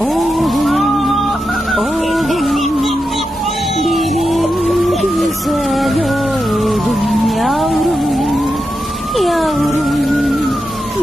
Oğlum, oğlum, benim güzel oğlum, yavrum, yavrum,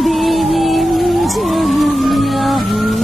benim canım yavrum.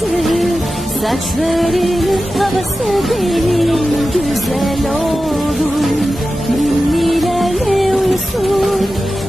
Karası, saçlarının havası benim. Güzel oğlum. Ninnilerle uyusun,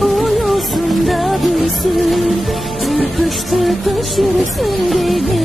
uyusun da büyüsün, tırpış tırpış yürüsün